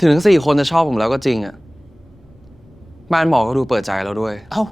ถึงทั้งสี่คนจะชอบผมแล้วก็จริงอะบ้านหมอก็ดูเปิดใจเราด้วย เอ้า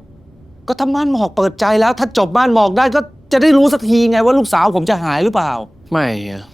ก็ถ้าม่านหมอกเปิดใจแล้ว ถ้าจบม่านหมอกได้ก็จะได้รู้สักทีไงว่าลูกสาวผมจะหายหรือเปล่า ไม่อะ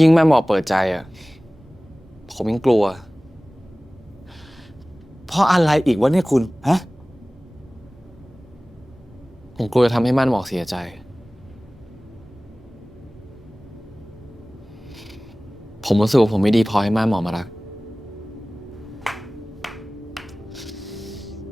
ยิ่งแม่หมอเปิดใจอะผมยิ่งกลัว เพราะอะไรอีกวะเนี่ยคุณ ฮะ ผมกลัวจะทำให้ม่านหมอกเสียใจ ผมรู้สึกว่าผมไม่ดีพอให้ม่านหมอกมารัก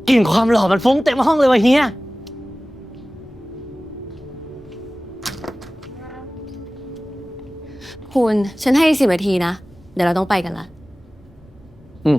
กลิ่นความหล่อมันฟุ้งเต็มห้องเลยวะเฮีย คุณฉันให้สิบนาทีนะ เดี๋ยวเราต้องไปกันละ อืม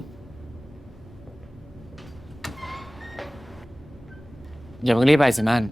อย่าเพิ่งรีบไปสิมัน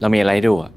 เรามีอะไรให้ดูอะ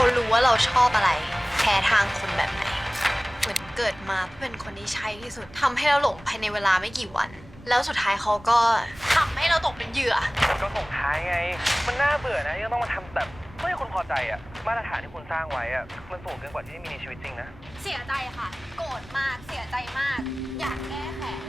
เขารู้ว่าเราชอบอะไร แพ้ทางคนแบบไหน เหมือนเกิดมาเพื่อเป็นคนที่ใช่ที่สุดทำให้เราหลงภายในเวลาไม่กี่วัน แล้วสุดท้ายเขาก็ทำให้เราตกเป็นเหยื่อ ก็ส่งท้ายไง มันน่าเบื่อนะยังต้องมาทำแบบเพื่อให้คุณพอใจอะมาตรฐานที่คุณสร้างไว้อะมันสูงเกินกว่าที่มีในชีวิตจริงนะ เสียใจค่ะ โกรธมาก เสียใจมาก อยากแก้แค้น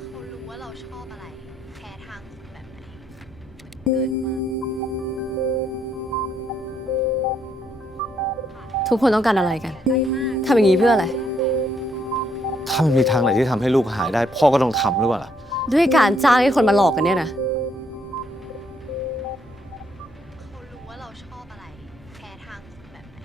เขารู้ว่าเราชอบอะไรแพ้ทางคนแบบไหนเหมือนเกิดมาทุกคนต้องการอะไรกันทำอย่างนี้เพื่ออะไร ถ้ามันมีทางไหนที่ทำให้ลูกหายได้ พ่อก็ต้องทำหรือเปล่าล่ะ ด้วยการจ้างให้คนมาหลอกกันเนี่ยนะ เขารู้ว่าเราชอบอะไรแพ้ทางคนแบบไหน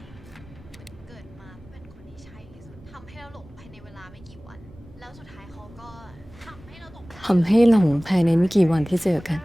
เหมือนเกิดมาเพื่อเป็นคนที่ใช่ที่สุดทำให้เราหลงภายในเวลาไม่กี่วัน แล้วสุดท้ายเขาก็ทำให้เราตกทำให้หลงภายในไม่กี่วันที่เจอกัน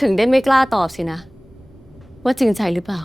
ถึงได้ไม่กล้าตอบสินะ ว่าจริงใจหรือเปล่า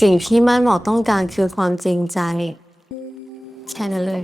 สิ่งที่ม่านหมอกต้องการคือความจริงใจแค่นั้นเลย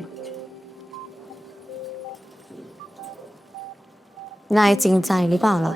นายจริงใจหรือเปล่าล่ะ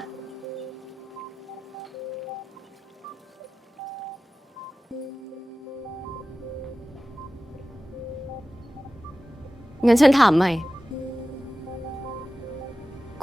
งั้นฉันถามใหม่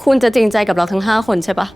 คุณจะจริงใจกับเราทั้งห้าคนใช่ปะ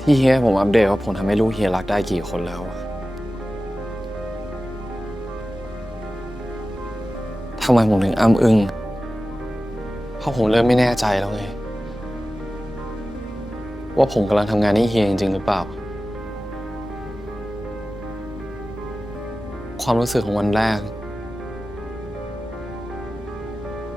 ที่เฮียให้ผมอัปเดตว่าผมทำให้ลูกเฮียรักได้กี่คนแล้วอะทำไมผมถึงอ้ำอึ้งเพราะผมเริ่มไม่แน่ใจแล้วไง ว่าผมกำลังทำงานให้เฮียจริงๆหรือเปล่า ความรู้สึกของวันแรก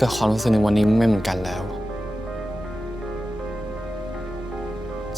กับความรู้สึกในวันนี้ไม่เหมือนกันแล้ว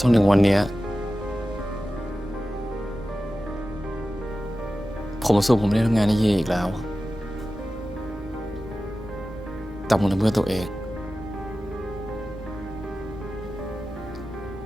จนถึงวันนี้ผมรู้สึกผมไม่ได้ทำงานให้เฮียอีกแล้วแต่ผมทำเพื่อตัวเอง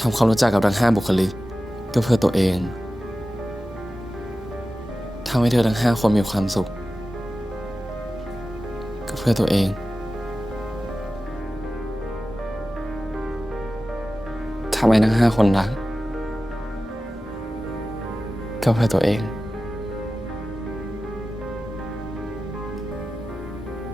ทำความรู้จักกับทั้งห้าบุคลิกก็เพื่อตัวเองทำให้เธอทั้งห้าคนมีความสุข ก็เพื่อตัวเอง ทำให้ทั้งห้าคนรัก ก็เพื่อตัวเอง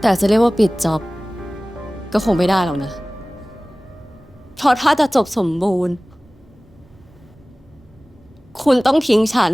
แต่จะเรียกว่าปิดจ็อบ ก็คงไม่ได้หรอกนะ เพราะถ้าจะจบสมบูรณ์ คุณต้องทิ้งฉัน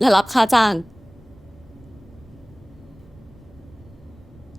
และรับค่าจ้าง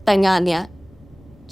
แต่งานเนี้ย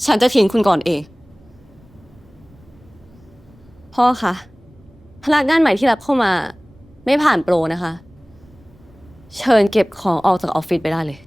ฉันจะทิ้งคุณก่อนเอง พ่อคะพนักงานใหม่ที่รับเข้ามา ไม่ผ่านโปรนะคะ เชิญเก็บของออกจากออฟฟิศไปได้เลย